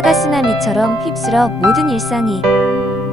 쓰나미처럼 휩쓸어 모든 일상이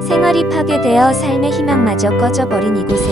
생활이 파괴되어 삶의 희망마저 꺼져버린 이곳에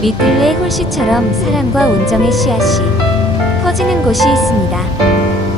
미틀레 홀씨처럼 사랑과 온정의 씨앗이 퍼지는 곳이 있습니다.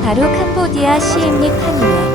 바로 캄보디아 시엠립 한인회.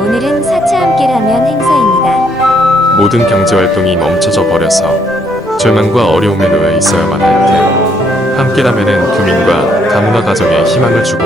오늘은 사차 함께라면 행사입니다. 모든 경제활동이 멈춰져 버려서 절망과 어려움에 놓여 있어야만 할 때 함께라면은 교민과 다문화 가정에 희망을 주고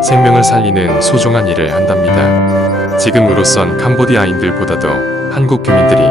생명을 살리는 소중한 일을 한답니다. 지금으로선 캄보디아인들보다도 한국 교민들이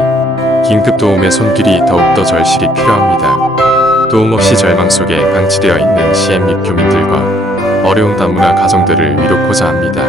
긴급 도움의 손길이 더욱더 절실히 필요합니다. 도움 없이 절망 속에 방치되어 있는 시엠립 교민들과 어려운 다문화 가정들을 위로코자 합니다.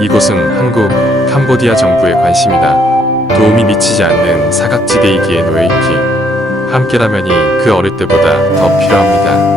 이곳은 한국, 캄보디아 정부의 관심이다. 도움이 미치지 않는 사각지대이기에 놓여있기 함께라면이 그 어릴 때보다 더 필요합니다.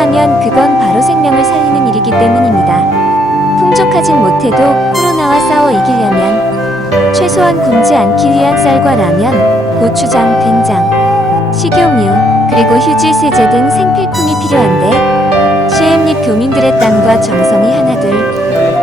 왜냐하면 그건 바로 생명을 살리는 일이기 때문입니다. 풍족하진 못해도 코로나와 싸워 이기려면 최소한 굶지 않기 위한 쌀과 라면, 고추장, 된장, 식용유, 그리고 휴지, 세제 등 생필품이 필요한데 시엠립 교민들의 땀과 정성이 하나둘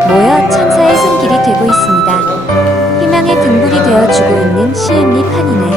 모여 천사의 손길이 되고 있습니다. 희망의 등불이 되어 주고 있는 시엠립 한인회.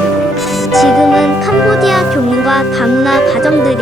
교민과 다문화 가정들이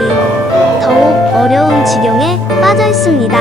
더욱 어려운 지경에 빠져 있습니다.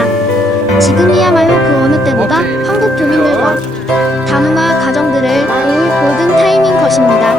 지금이야말로 그 어느 때보다 한국 교민들과 다문화 가정들을 도울 골든 타임인 것입니다.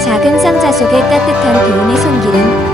작은 상자 속의 따뜻한 도움의 손길은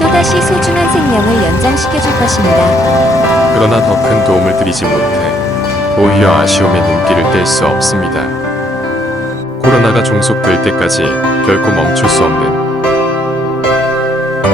또다시 소중한 생명을 연장시켜줄 것입니다. 그러나 더 큰 도움을 드리지 못해 오히려 아쉬움의 눈길을 뗄 수 없습니다. 코로나가 종속될 때까지 결코 멈출 수 없는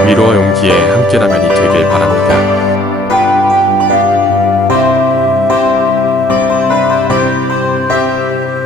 위로와 용기의 함께라면이 되길 바랍니다.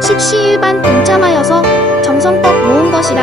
십시일반 동참하여서 정성껏 모은 것이라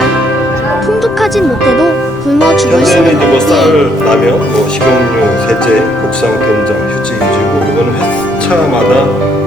풍족하진 못해도 굶어 죽을 현재는 수는 이제 뭐 쌀, 라면, 뭐 식용유, 세제, 국산 된장, 휴지 위주고 이거는 회차마다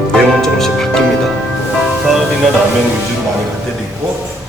라면 위주로 많이 갈 때도 있고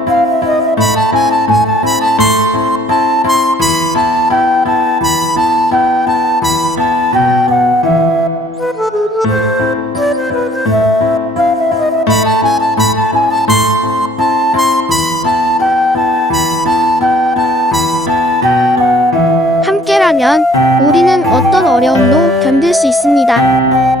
함께라면 우리는 어떤 어려움도 견딜 수 있습니다.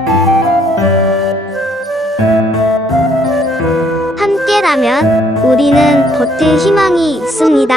함께라면 우리는 버틸 희망이 있습니다.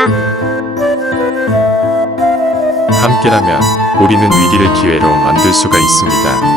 함께라면 우리는 위기를 기회로 만들 수가 있습니다.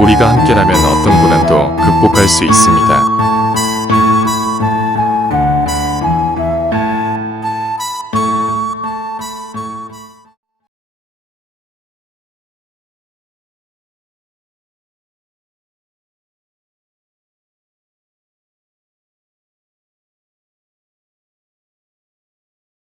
우리가 함께라면 어떤 고난도 극복할 수 있습니다.